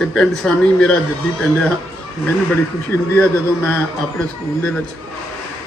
ਇਹ ਪਿੰਡ ਸਾਨੀ ਮੇਰਾ ਜੱਦੀ ਪਿੰਡ ਆ। ਮੈਨੂੰ ਬੜੀ ਖੁਸ਼ੀ ਹੁੰਦੀ ਆ ਜਦੋਂ ਮੈਂ ਆਪਣੇ ਸਕੂਲ ਦੇ ਵਿੱਚ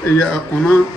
ਇਹ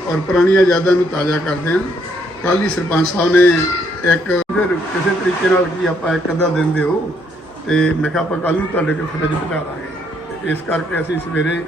ਔਰ ਪੁਰਾਣੀਆਂ ਯਾਦਾਂ ਨੂੰ ਤਾਜ਼ਾ ਕਰਦੇ ਹਾਂ। ਕੱਲ੍ਹ ਹੀ ਸਰਪੰਚ ਸਾਹਿਬ ਨੇ ਇੱਕ ਫਿਰ ਕਿਸੇ ਤਰੀਕੇ ਨਾਲ ਕੀ ਆਪਾਂ ਇੱਕ ਅੱਧਾ ਦਿਨ ਦਿਓ ਤੇ ਮੈਂ ਕਿਹਾ ਆਪਾਂ ਕੱਲ੍ਹ ਨੂੰ ਤੁਹਾਡੇ ਕੋਲ ਫਰਿੱਜ ਪਹੁੰਚਾ ਦਾਂਗੇ। ਇਸ ਕਰਕੇ ਅਸੀਂ ਸਵੇਰੇ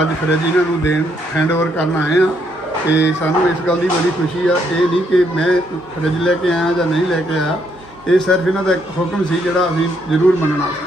ਅੱਜ ਫਰਿੱਜ ਇਹਨਾਂ ਨੂੰ ਦੇਣ ਹੈਂਡਓਵਰ ਕਰਨ ਆਏ ਆ ਤੇ ਸਾਨੂੰ ਇਸ ਗੱਲ ਦੀ ਬੜੀ ਖੁਸ਼ੀ ਆ। ਇਹ ਨਹੀਂ ਕਿ ਮੈਂ ਫਰਿੱਜ ਲੈ ਕੇ ਆਇਆ ਜਾਂ ਨਹੀਂ ਲੈ ਕੇ ਆਇਆ। ਇਹ ਸਿਰਫ ਇਹਨਾਂ ਦਾ ਇੱਕ ਹੁਕਮ ਸੀ ਜਿਹੜਾ ਅਸੀਂ ਜ਼ਰੂਰ ਮੰਨਣਾ ਸੀ।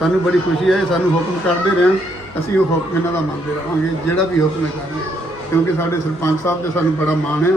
ਸਾਨੂੰ ਬੜੀ ਖੁਸ਼ੀ ਹੈ ਇਹ ਸਾਨੂੰ ਹੁਕਮ ਕਰਦੇ ਰਹਿਣ, ਅਸੀਂ ਉਹ ਹੁਕਮ ਇਹਨਾਂ ਦਾ ਮੰਨਦੇ ਰਹਾਂਗੇ, ਜਿਹੜਾ ਵੀ ਹੁਕਮ ਹੈ ਕਰਨਗੇ ਕਿਉਂਕਿ ਸਾਡੇ ਸਰਪੰਚ ਸਾਹਿਬ ਤੇ ਸਾਨੂੰ ਬੜਾ ਮਾਣ ਹੈ,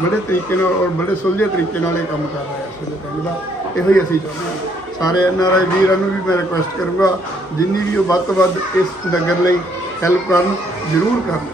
ਬੜੇ ਤਰੀਕੇ ਨਾਲ ਔਰ ਬੜੇ ਸੁਲਝੇ ਤਰੀਕੇ ਨਾਲ ਇਹ ਕੰਮ ਕਰ ਰਿਹਾ ਸਾਡੇ ਪਿੰਡ ਦਾ। ਇਹੋ ਹੀ ਅਸੀਂ ਚਾਹੁੰਦੇ ਹਾਂ। ਸਾਰੇ ਐਨਆਰਆਈ ਵੀਰਾਂ ਨੂੰ ਵੀ ਮੈਂ ਰਿਕੁਐਸਟ ਕਰੂੰਗਾ, ਜਿੰਨੀ ਵੀ ਉਹ ਵੱਧ ਤੋਂ ਵੱਧ ਇਸ ਨਗਰ ਲਈ ਹੈਲਪ ਕਰਨ, ਜ਼ਰੂਰ ਕਰਨ।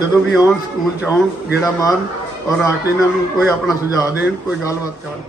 ਜਦੋਂ ਵੀ ਆਉਣ, ਸਕੂਲ ਚ ਆਉਣ, ਗੇੜਾ ਮਾਰਨ ਔਰ ਆ ਕੇ ਇਹਨਾਂ ਨੂੰ ਕੋਈ ਆਪਣਾ ਸੁਝਾਅ ਦੇਣ, ਕੋਈ ਗੱਲਬਾਤ ਕਰਨ।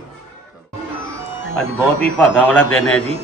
ਅੱਜ ਬਹੁਤ ਹੀ ਭਾਗਾਂ ਵਾਲਾ ਦਿਨ ਹੈ ਜੀ।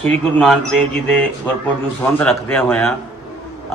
ਸ੍ਰੀ ਗੁਰੂ ਨਾਨਕ ਦੇਵ ਜੀ ਦੇ ਗੁਰਪੁਰਬ ਨੂੰ ਸੰਬੰਧ ਰੱਖਦਿਆਂ ਹੋਇਆਂ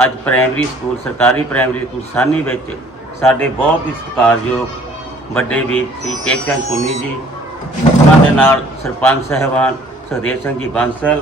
ਅੱਜ ਪ੍ਰਾਇਮਰੀ ਸਕੂਲ ਸਰਕਾਰੀ ਪ੍ਰਾਇਮਰੀ ਸਕੂਲ ਸਾਨੀ ਵਿੱਚ ਸਾਡੇ ਬਹੁਤ ਹੀ ਸਤਿਕਾਰਯੋਗ ਵੱਡੇ ਵੀਰ ਸ੍ਰੀ ਕੇਕਚੰਦ ਪੁੰਨੀ ਜੀ ਉਹਨਾਂ ਦੇ ਨਾਲ ਸਰਪੰਚ ਸਹਿਬਾਨ ਸੁਖਦੇਵ ਸਿੰਘ ਜੀ ਬਾਂਸਲ,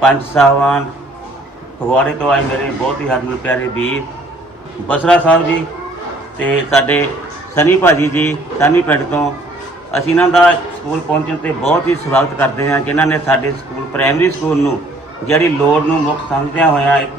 ਪੰਜ ਸਾਹਿਬਾਨ, ਫਗਵਾੜੇ ਤੋਂ ਆਏ ਮੇਰੇ ਬਹੁਤ ਹੀ ਹਰਮਨ ਪਿਆਰੇ ਵੀਰ, ਬਸਰਾ ਸਾਹਿਬ ਜੀ ਤੇ ਸਾਡੇ ਸਨੀ ਭਾਜੀ ਜੀ, ਸਾਨੀ ਪਿੰਡ ਤੋਂ ਅਸੀਂ ਇਹਨਾਂ ਦਾ ਸਕੂਲ ਪਹੁੰਚਣ ਤੇ ਬਹੁਤ ਹੀ ਸਵਾਗਤ ਕਰਦੇ ਹਾਂ ਜਿਨ੍ਹਾਂ ਨੇ ਸਾਡੇ ਸਕੂਲ, ਪ੍ਰਾਇਮਰੀ ਸਕੂਲ ਨੂੰ ਜਿਹੜੀ ਲੋੜ ਨੂੰ ਮੁੱਖ ਸਮਝਦਿਆਂ ਹੋਇਆ ਇੱਕ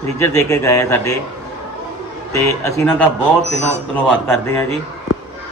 ਫ੍ਰੀਜਰ ਦੇ ਕੇ ਗਏ ਸਾਡੇ। ਤੇ ਅਸੀਂ ਇਹਨਾਂ ਦਾ ਬਹੁਤ ਧੰਨ- ਧੰਨਵਾਦ ਕਰਦੇ ਹਾਂ ਜੀ।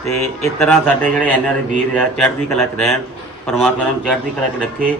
ਤੇ ਇਸ ਤਰ੍ਹਾਂ ਸਾਡੇ ਜਿਹੜੇ ਐਨਆਰਏ ਵੀਰ ਆ, ਚੜ੍ਹਦੀ ਕਲਾ 'ਚ ਰਹਿਣ, ਪਰਮਾਤਮਾ ਨੂੰ ਚੜ੍ਹਦੀ ਕਲਾ 'ਚ ਰੱਖੇ,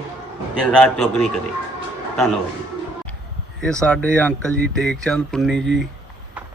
ਦਿਨ ਰਾਤ ਚੌਗਣੀ ਕਰੇ। ਧੰਨਵਾਦ ਜੀ। ਇਹ ਸਾਡੇ ਅੰਕਲ ਜੀ, ਟੇਕਚੰਦ ਪੁੰਨੀ ਜੀ,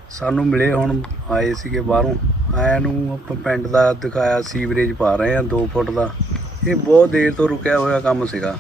ਸਾਨੂੰ ਮਿਲੇ ਹੁਣ, ਆਏ ਸੀਗੇ ਬਾਹਰੋਂ। ਆਇਆਂ ਨੂੰ ਆਪਾਂ ਪਿੰਡ ਦਾ ਦਿਖਾਇਆ ਸੀਵਰੇਜ ਪਾ ਰਹੇ ਆ 2 ਫੁੱਟ ਦਾ। ਇਹ ਬਹੁਤ ਦੇਰ ਤੋਂ ਰੁਕਿਆ ਹੋਇਆ ਕੰਮ ਸੀਗਾ।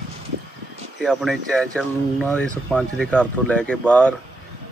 ਇਹ ਆਪਣੇ ਚੈਚਲ ਉਹਨਾਂ ਦੇ ਸਰਪੰਚ ਦੇ ਘਰ ਤੋਂ ਲੈ ਕੇ ਬਾਹਰ,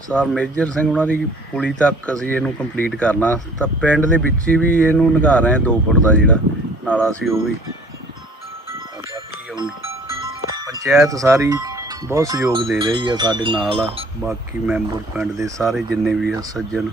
ਸਰ ਮੇਜਰ ਸਿੰਘ ਉਹਨਾਂ ਦੀ ਪੁਲੀ ਤੱਕ ਅਸੀਂ ਇਹਨੂੰ ਕੰਪਲੀਟ ਕਰਨਾ। ਤਾਂ ਪਿੰਡ ਦੇ ਵਿੱਚ ਹੀ ਵੀ ਇਹਨੂੰ ਨਿਘਾ ਰਹੇ ਆ 2 ਫੁੱਟ ਦਾ ਜਿਹੜਾ ਨਾਲਾ ਸੀ ਉਹ ਵੀ। ਬਾਕੀ ਹੁਣ ਪੰਚਾਇਤ ਸਾਰੀ ਬਹੁਤ ਸਹਿਯੋਗ ਦੇ ਰਹੀ ਆ ਸਾਡੇ ਨਾਲ ਆ। ਬਾਕੀ ਮੈਂਬਰ ਪਿੰਡ ਦੇ ਸਾਰੇ ਜਿੰਨੇ ਵੀ ਆ, ਸੱਜਣ,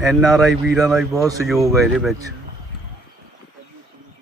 ਐਨ ਆਰ ਆਈ ਵੀਰਾਂ ਦਾ ਵੀ ਬਹੁਤ ਸਹਿਯੋਗ ਹੈ ਇਹਦੇ ਵਿੱਚ।